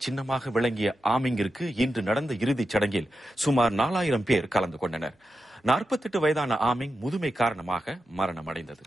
சின்னமாக விளங்கிய ஆமிங்கிற்கு இன்று நடந்த இறுதிச் சடங்கில் சுமார் நாலாயிரம் பேர் கலந்து கொண்டனர். நாற்பத்தெட்டு வயதான ஆமிங் முதுமை காரணமாக மரணமடைந்தது.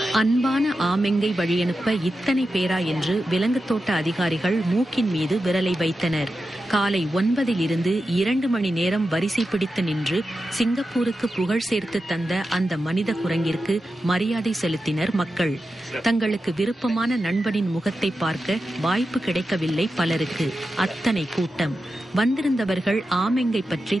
அன்பான ஆமெங்கை வழியனுப்ப இத்தனை பேரா என்று விலங்குத் தோட்ட அதிகாரிகள் மூக்கின் மீது விரலை வைத்தனர். காலை ஒன்பதில் இருந்து இரண்டு மணி நேரம் வரிசை பிடித்து நின்று சிங்கப்பூருக்கு புகழ் சேர்த்து தந்த அந்த மனித குரங்கிற்கு மரியாதை செலுத்தினர் மக்கள். தங்களுக்கு விருப்பமான நண்பனின் முகத்தை பார்க்க வாய்ப்பு கிடைக்கவில்லை பலருக்கு. அத்தனை கூட்டம். வந்திருந்தவர்கள் ஆமெங்கை பற்றி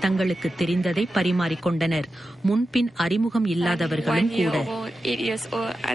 தங்களுக்கு தெரிந்ததை பரிமாறிக்கொண்டனர் முன்பின் அறிமுகம் இல்லாதவர்களும் கூட.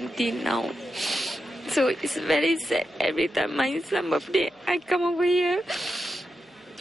Until now. So it's very sad. Every time my son birthday, I come over here.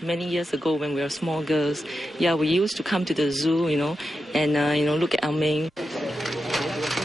Many years ago, when we were small girls, yeah, we used to come to the zoo, you know, and uh, you know, look at Aming.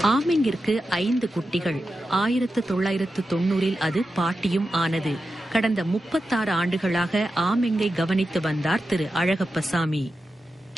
ஆமெங்கிற்கு ஐந்து குட்டிகள் ஆயிரத்து தொள்ளாயிரத்து தொண்ணூறில் அது பாட்டியும் ஆனது கடந்த முப்பத்தாறு ஆண்டுகளாக ஆமெங்கை கவனித்து வந்தார் திரு அழகப்பசாமி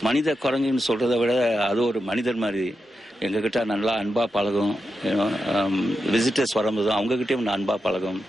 மனித குரங்குன்னு சொல்கிறத விட அது ஒரு மனிதர் மாதிரி. எங்ககிட்ட நல்லா அன்பா பழகும். விசிட்டர்ஸ் um, வரும்போதும் அவங்ககிட்டயும் அன்பா பழகும்.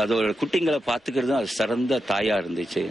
அதோட குட்டிங்களை பார்த்துக்கிறதும் அது சிறந்த தாயா இருந்துச்சு.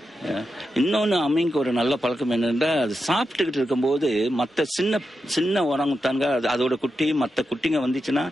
இன்னொன்று அம்மிங்க ஒரு நல்ல பழக்கம் என்னன்னா அது சாப்பிட்டுக்கிட்டு இருக்கும்போது மற்ற சின்ன சின்ன உரங்குத்தாங்க அது அதோட குட்டி மற்ற குட்டிங்க வந்துச்சுன்னா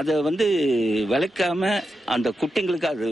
அதை வந்து விளக்காம அந்த குட்டிங்களுக்கு அது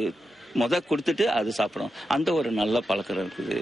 முத கொடுத்துட்டு அது சாப்பிடும். அந்த ஒரு நல்ல பழக்கம் இருக்குது.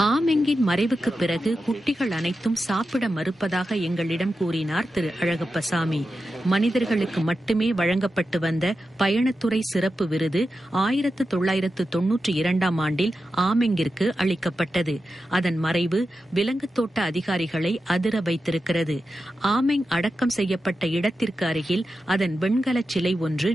ஆமெங்கின் மறைவுக்கு பிறகு குட்டிகள் அனைத்தும் சாப்பிட மறுப்பதாக எங்களிடம் கூறினார் திரு அழகப்பசாமி. மனிதர்களுக்கு மட்டுமே வழங்கப்பட்டு வந்த பயணத்துறை சிறப்பு விருது ஆயிரத்து தொள்ளாயிரத்து தொன்னூற்றி இரண்டாம் ஆண்டில் ஆமெங்கிற்கு அளிக்கப்பட்டது. அதன் மறைவு விலங்குத் தோட்ட அதிகாரிகளை அதிர வைத்திருக்கிறது. ஆமெங் அடக்கம் செய்யப்பட்ட இடத்திற்கு அருகில் அதன் வெண்கலச் சிலை ஒன்று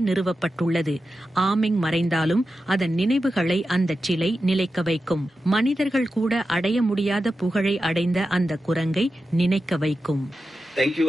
நிறுவப்பட்டுள்ளது. ஆமெங் மறைந்தாலும் அதன் நினைவுகளை அந்த சிலை நிலைக்க வைக்கும். மனிதர்கள் கூட அடைய முடியாத புகழை அடைந்த அந்த குரங்கை நினைக்க வைக்கும் thank you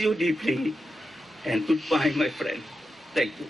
you good bye my friend thank you